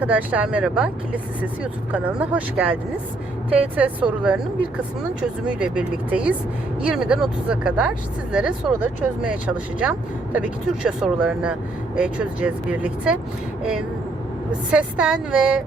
Arkadaşlar merhaba. Kilisi Sesi YouTube kanalına hoş geldiniz. TET sorularının bir kısmının çözümüyle birlikteyiz. 20'den 30'a kadar sizlere soruları çözmeye çalışacağım. Tabii ki Türkçe sorularını e, çözeceğiz birlikte. E, Sesten ve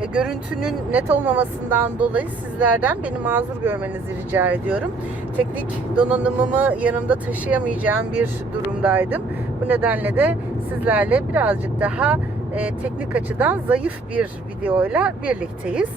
e, görüntünün net olmamasından dolayı sizlerden beni mazur görmenizi rica ediyorum. Teknik donanımımı yanımda taşıyamayacağım bir durumdaydım. Bu nedenle de sizlerle birazcık daha e, teknik açıdan zayıf bir videoyla birlikteyiz.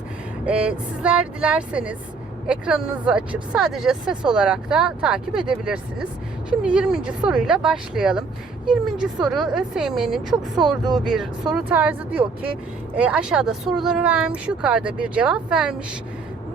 E, sizler dilerseniz ekranınızı açıp sadece ses olarak da takip edebilirsiniz. Şimdi 20. soruyla başlayalım. 20. soru ÖSYM'nin çok sorduğu bir soru tarzı diyor ki e, aşağıda soruları vermiş, yukarıda bir cevap vermiş.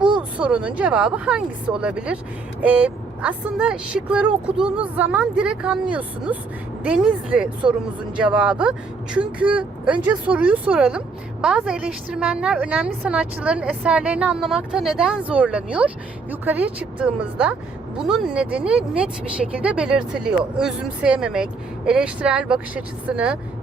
Bu sorunun cevabı hangisi olabilir? E, aslında şıkları okuduğunuz zaman direkt anlıyorsunuz. Denizli sorumuzun cevabı. Çünkü önce soruyu soralım. Bazı eleştirmenler önemli sanatçıların eserlerini anlamakta neden zorlanıyor? Yukarıya çıktığımızda bunun nedeni net bir şekilde belirtiliyor. Özümseyememek, eleştirel bakış açısını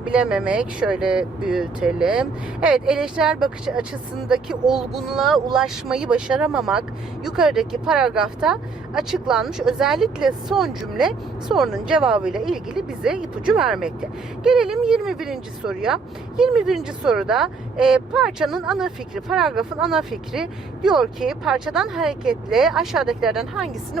bilememek. Şöyle büyütelim. Evet eleştirel bakış açısındaki olgunluğa ulaşmayı başaramamak yukarıdaki paragrafta açıklanmış. Özellikle son cümle sorunun cevabıyla ilgili bize ipucu vermekte. Gelelim 21. soruya. 21. soruda e, parçanın ana fikri, paragrafın ana fikri diyor ki parçadan hareketle aşağıdakilerden hangisine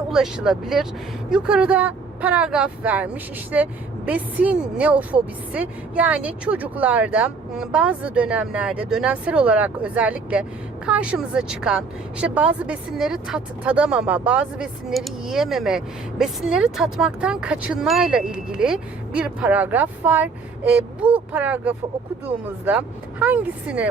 ulaşılabilir? Yukarıda paragraf vermiş. İşte besin neofobisi yani çocuklarda ıı, bazı dönemlerde dönemsel olarak özellikle karşımıza çıkan işte bazı besinleri tat, tadamama, bazı besinleri yiyememe, besinleri tatmaktan kaçınmayla ilgili bir paragraf var. E, bu paragrafı okuduğumuzda hangisine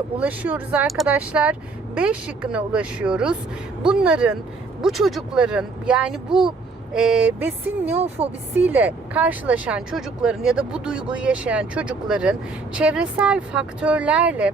ulaşıyoruz arkadaşlar? B şıkkına ulaşıyoruz. Bunların bu çocukların yani bu e, besin neofobisiyle karşılaşan çocukların ya da bu duyguyu yaşayan çocukların çevresel faktörlerle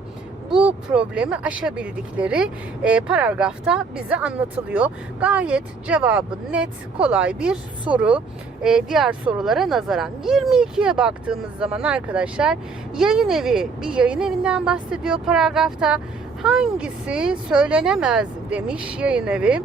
bu problemi aşabildikleri e, paragrafta bize anlatılıyor. Gayet cevabı net, kolay bir soru e, diğer sorulara nazaran. 22'ye baktığımız zaman arkadaşlar yayın evi bir yayın evinden bahsediyor paragrafta. Hangisi söylenemez demiş yayın evi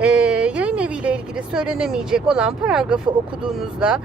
e, yayın eviyle ilgili söylenemeyecek olan paragrafı okuduğunuzda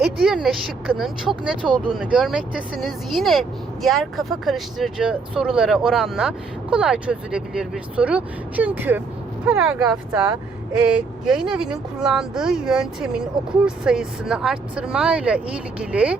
Edirne şıkkının çok net olduğunu görmektesiniz. Yine diğer kafa karıştırıcı sorulara oranla kolay çözülebilir bir soru. Çünkü paragrafta e, yayın evinin kullandığı yöntemin okur sayısını arttırmayla ilgili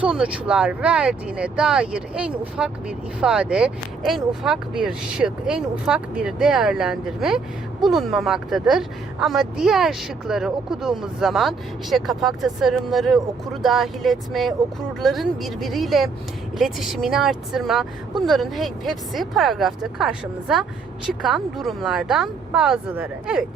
sonuçlar verdiğine dair en ufak bir ifade, en ufak bir şık, en ufak bir değerlendirme bulunmamaktadır. Ama diğer şıkları okuduğumuz zaman işte kapak tasarımları, okuru dahil etme, okurların birbiriyle iletişimini arttırma bunların hepsi paragrafta karşımıza çıkan durumlardan bazıları. Evet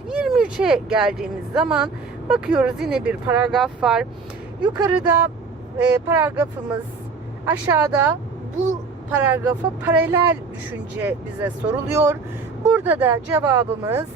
23'e geldiğimiz zaman bakıyoruz yine bir paragraf var. Yukarıda e, paragrafımız aşağıda bu paragrafa paralel düşünce bize soruluyor. Burada da cevabımız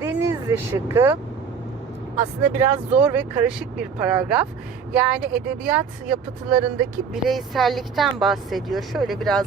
Denizli şıkkı aslında biraz zor ve karışık bir paragraf. Yani edebiyat yapıtlarındaki bireysellikten bahsediyor. Şöyle biraz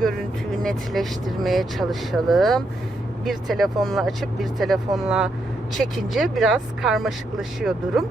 görüntüyü netleştirmeye çalışalım. Bir telefonla açıp bir telefonla çekince biraz karmaşıklaşıyor durum.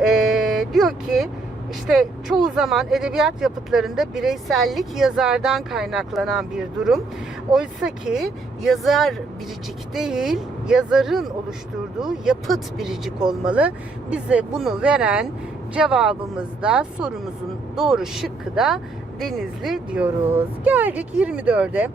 Ee, diyor ki işte çoğu zaman edebiyat yapıtlarında bireysellik yazardan kaynaklanan bir durum. Oysa ki yazar biricik değil, yazarın oluşturduğu yapıt biricik olmalı. Bize bunu veren cevabımızda sorumuzun doğru şıkkı da Denizli diyoruz. Geldik 24'e.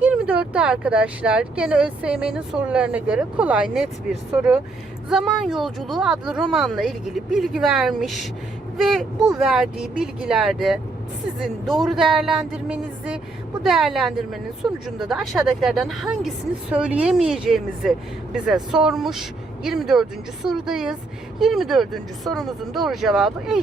24'te arkadaşlar gene ÖSYM'nin sorularına göre kolay net bir soru. Zaman Yolculuğu adlı romanla ilgili bilgi vermiş ve bu verdiği bilgilerde sizin doğru değerlendirmenizi, bu değerlendirmenin sonucunda da aşağıdakilerden hangisini söyleyemeyeceğimizi bize sormuş. 24. sorudayız. 24. sorumuzun doğru cevabı E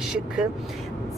şıkkı.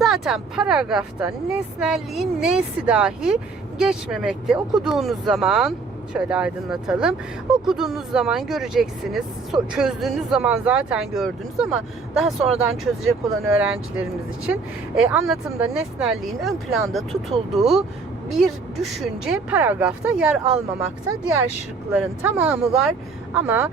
Zaten paragrafta nesnelliğin nesi dahi geçmemekte. Okuduğunuz zaman şöyle aydınlatalım. Okuduğunuz zaman göreceksiniz. Çözdüğünüz zaman zaten gördünüz ama daha sonradan çözecek olan öğrencilerimiz için e, anlatımda nesnelliğin ön planda tutulduğu bir düşünce paragrafta yer almamakta. Diğer şıkların tamamı var ama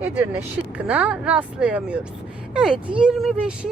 Edirne şıkkına rastlayamıyoruz. Evet 25.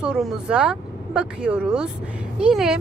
sorumuza bakıyoruz. Yine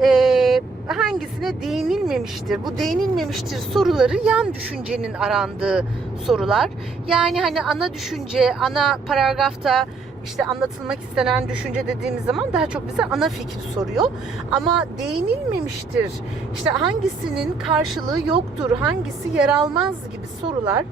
e, hangisine değinilmemiştir? Bu değinilmemiştir soruları yan düşüncenin arandığı sorular. Yani hani ana düşünce, ana paragrafta işte anlatılmak istenen düşünce dediğimiz zaman daha çok bize ana fikri soruyor. Ama değinilmemiştir. İşte hangisinin karşılığı yoktur, hangisi yer almaz gibi sorular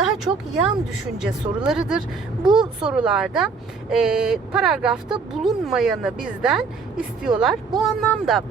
daha çok yan düşünce sorularıdır. Bu sorularda e, paragrafta bulunmayanı bizden istiyorlar. Bu anlamda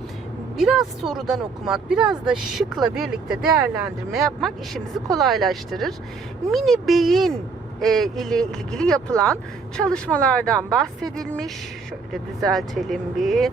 biraz sorudan okumak, biraz da şıkla birlikte değerlendirme yapmak işimizi kolaylaştırır. Mini beyin e, ile ilgili yapılan çalışmalardan bahsedilmiş. Şöyle düzeltelim bir.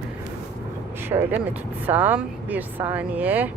Şöyle mi tutsam? Bir saniye.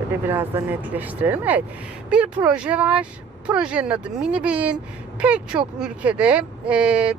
Şöyle biraz da netleştirelim. Evet. Bir proje var. Projenin adı Mini Beyin. Pek çok ülkede e,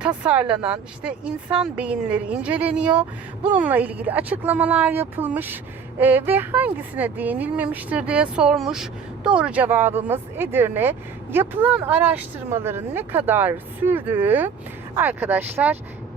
tasarlanan işte insan beyinleri inceleniyor. Bununla ilgili açıklamalar yapılmış e, ve hangisine değinilmemiştir diye sormuş. Doğru cevabımız Edirne. Yapılan araştırmaların ne kadar sürdüğü arkadaşlar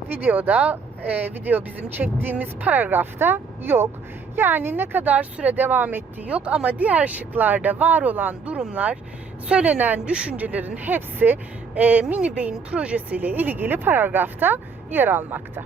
videoda e, video bizim çektiğimiz paragrafta yok. Yani ne kadar süre devam ettiği yok ama diğer şıklarda var olan durumlar söylenen düşüncelerin hepsi e, mini beyin projesiyle ilgili paragrafta yer almakta.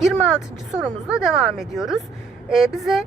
26. sorumuzla devam ediyoruz. E, bize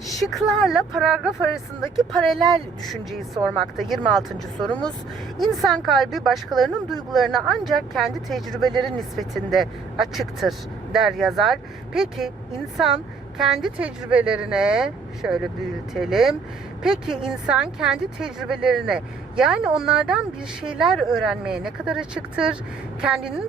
şıklarla paragraf arasındaki paralel düşünceyi sormakta 26. sorumuz. İnsan kalbi başkalarının duygularına ancak kendi tecrübeleri nispetinde açıktır der yazar. Peki insan kendi tecrübelerine şöyle büyütelim. Peki insan kendi tecrübelerine yani onlardan bir şeyler öğrenmeye ne kadar açıktır? Kendinin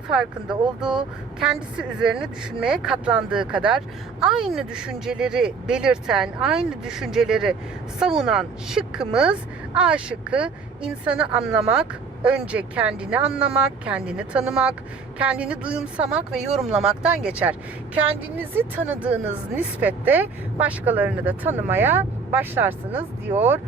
farkında olduğu, kendisi üzerine düşünmeye katlandığı kadar aynı düşünceleri belirten, aynı düşünceleri savunan şıkkımız A şıkkı insanı anlamak, önce kendini anlamak, kendini tanımak, kendini duyumsamak ve yorumlamaktan geçer. Kendinizi tanıdığınız nispette başkalarını da tanımaya başlarsınız diyor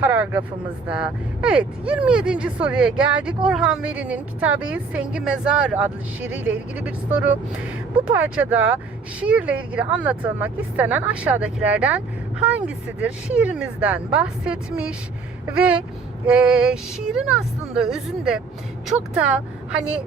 paragrafımızda. Evet 27. soruya geldik. Orhan Veli'nin Kitabe-i Sengi Mezar adlı şiiriyle ilgili bir soru. Bu parçada şiirle ilgili anlatılmak istenen aşağıdakilerden hangisidir? Şiirimizden bahsetmiş ve e, şiirin aslında özünde çok da hani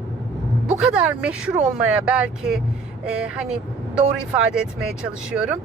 bu kadar meşhur olmaya belki e, hani doğru ifade etmeye çalışıyorum.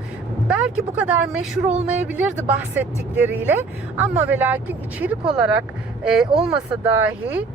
Belki bu kadar meşhur olmayabilirdi bahsettikleriyle ama ve lakin içerik olarak e, olmasa dahi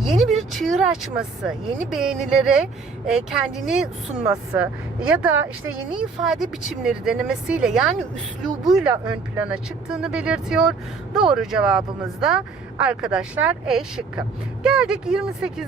yeni bir çığır açması, yeni beğenilere e, kendini sunması ya da işte yeni ifade biçimleri denemesiyle yani üslubuyla ön plana çıktığını belirtiyor. Doğru cevabımız da arkadaşlar E şıkkı. Geldik 28.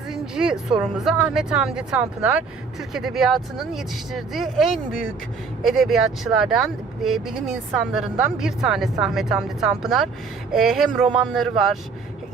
sorumuza. Ahmet Hamdi Tanpınar Türk Edebiyatı'nın yetiştirdiği en büyük edebiyatçılardan, e, bilim insanlarından bir tanesi Ahmet Hamdi Tanpınar. E, hem romanları var,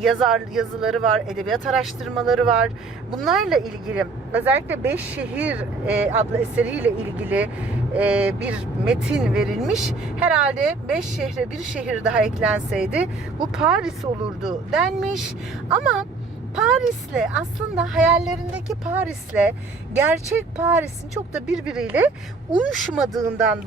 yazar yazıları var, edebiyat araştırmaları var. Bunlarla ilgili özellikle Beş Şehir e, adlı eseriyle ilgili e, bir metin verilmiş. Herhalde beş şehre bir şehir daha eklenseydi bu Paris olurdu denmiş. Ama Paris'le aslında hayallerindeki Paris'le gerçek Paris'in çok da birbiriyle uyuşmadığından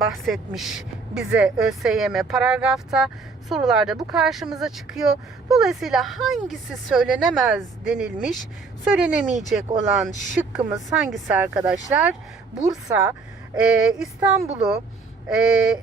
bahsetmiş bize ÖSYM paragrafta sorularda bu karşımıza çıkıyor. Dolayısıyla hangisi söylenemez denilmiş. Söylenemeyecek olan şıkkımız hangisi arkadaşlar? Bursa, e, İstanbul'u e,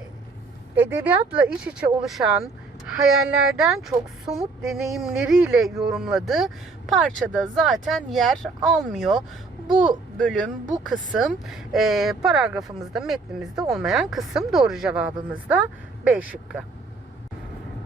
edebiyatla iç içe oluşan hayallerden çok somut deneyimleriyle yorumladığı parçada zaten yer almıyor. Bu bölüm, bu kısım e, paragrafımızda, metnimizde olmayan kısım doğru cevabımız da B şıkkı.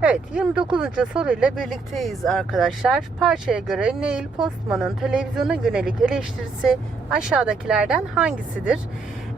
Evet 29. soruyla birlikteyiz arkadaşlar. Parçaya göre Neil Postman'ın televizyona yönelik eleştirisi aşağıdakilerden hangisidir?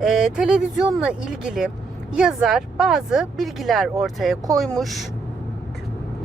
Ee, televizyonla ilgili yazar bazı bilgiler ortaya koymuş.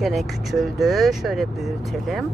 Gene küçüldü. Şöyle büyütelim.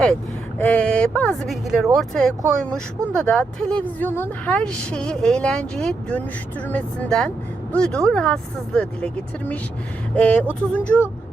Evet. e, bazı bilgileri ortaya koymuş. Bunda da televizyonun her şeyi eğlenceye dönüştürmesinden duyduğu rahatsızlığı dile getirmiş. E, 30.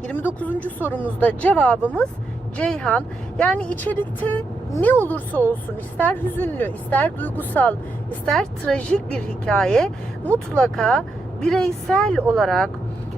29. sorumuzda cevabımız Ceyhan. Yani içerikte ne olursa olsun ister hüzünlü, ister duygusal, ister trajik bir hikaye mutlaka bireysel olarak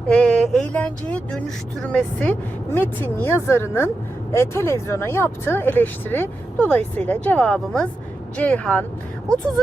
e, eğlenceye dönüştürmesi metin yazarının e, televizyona yaptığı eleştiri. Dolayısıyla cevabımız Ceyhan. 30.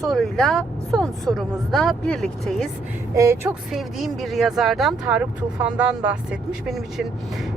soruyla son sorumuzda birlikteyiz. E, çok sevdiğim bir yazardan Tarık Tufan'dan bahsetmiş. Benim için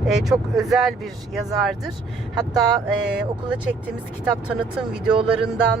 e, çok özel bir yazardır. Hatta e, okula çektiğimiz kitap tanıtım videolarından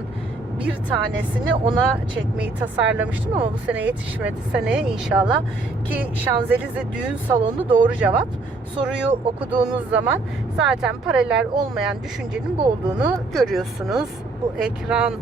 bir tanesini ona çekmeyi tasarlamıştım ama bu sene yetişmedi. Seneye inşallah ki Şanzelize düğün salonu doğru cevap. Soruyu okuduğunuz zaman zaten paralel olmayan düşüncenin bu olduğunu görüyorsunuz. Bu ekran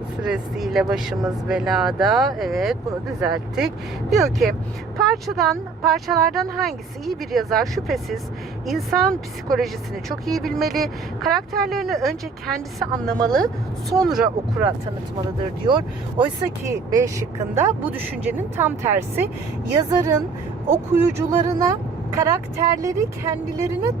süresiyle başımız belada. Evet bunu düzelttik. Diyor ki parçadan parçalardan hangisi iyi bir yazar şüphesiz insan psikolojisini çok iyi bilmeli. Karakterlerini önce kendisi anlamalı sonra okura tanıtmalıdır diyor. Oysa ki B şıkkında bu düşüncenin tam tersi yazarın okuyucularına karakterleri kendilerine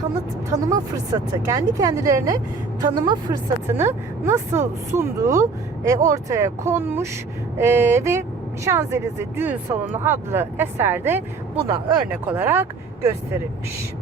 tanıt, tanıma fırsatı, kendi kendilerine tanıma fırsatını nasıl sunduğu e, ortaya konmuş e, ve Şanzelize Düğün Salonu adlı eserde buna örnek olarak gösterilmiş.